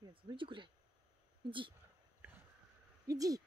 Венца, ну иди гуляй. Иди. Иди.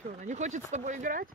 Что, она не хочет с тобой играть?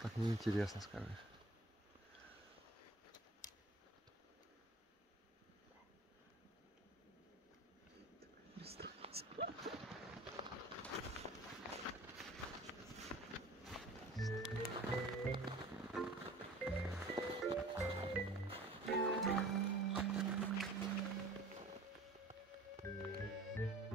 Так неинтересно, скажешь.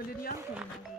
Что, тут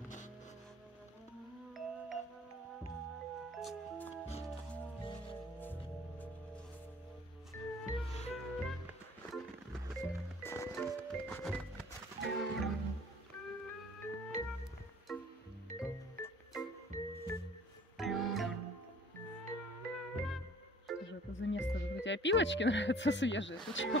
место? У тебя пилочки нравятся свежие? Ты чё?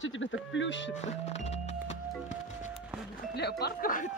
Чё тебя так плющит-то? Тут Леопард какой-то?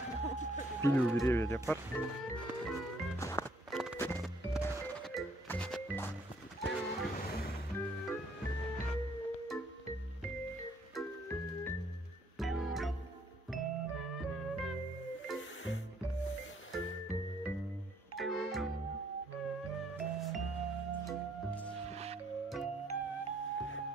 Пили у деревья леопард.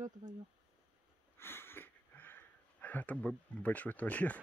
Все, твое. Это большой туалет.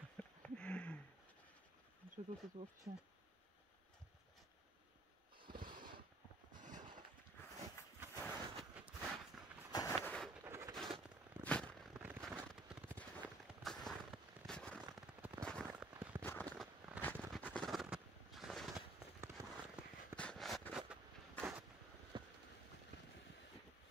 Что тут вообще?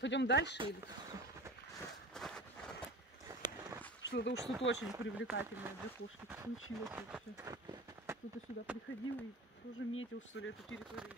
Пойдем дальше или? Что-то уж тут очень привлекательное для кошки случилось вообще. Кто-то сюда приходил и тоже метил, что ли, эту территорию.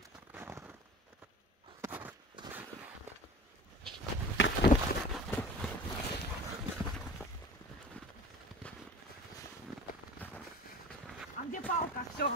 А где палка? Все.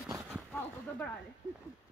Палку забрали.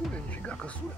Косуля, нифига, косуля.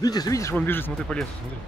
Видишь, видишь, он бежит, смотри по лесу, смотри.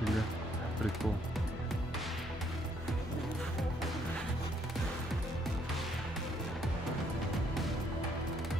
Фига, прикол.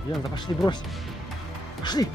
Ян, да пошли, брось. Пошли.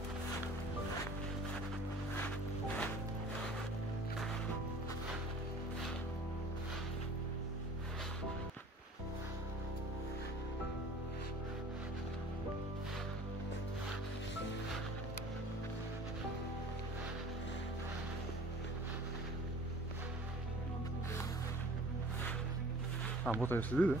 А, вот ее следы, да?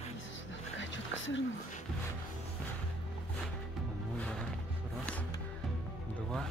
Снизу сюда такая четко свернула. Ну, давай. Раз, два.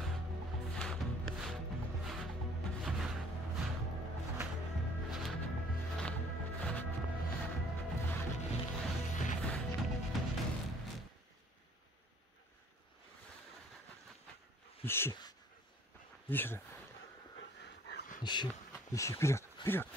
Ищи. Сюда. Ищи. Ищи. Вперед. Вперед.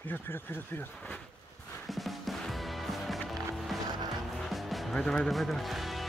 Вперед, вперед, вперед, вперед. Давай, давай, давай, давай.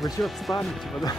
Вы что, отстали, типа, да?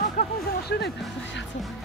А как он за машиной-то возвращаться будет?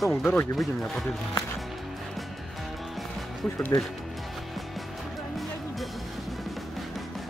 Том, к дороге выйди меня подъедем. Пусть побегает.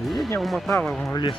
И я умотала в лес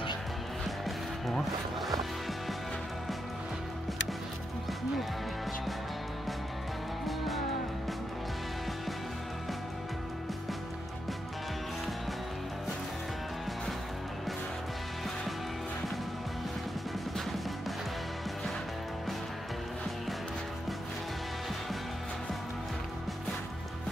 уже.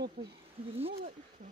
Жопой вильнула и все.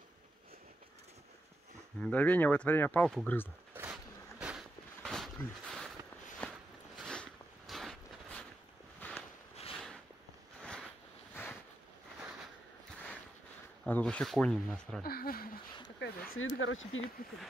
Да Веня в это время палку грызла. А тут вообще кони насрали. Какая-то. Следы, короче, перепутали.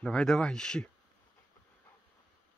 Давай, давай, ищи.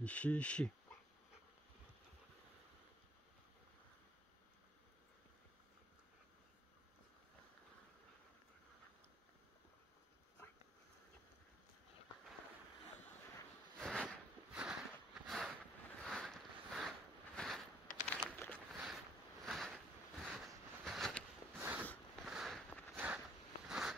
Ищи, ищи. Очень-то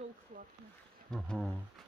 елка классная. Ага.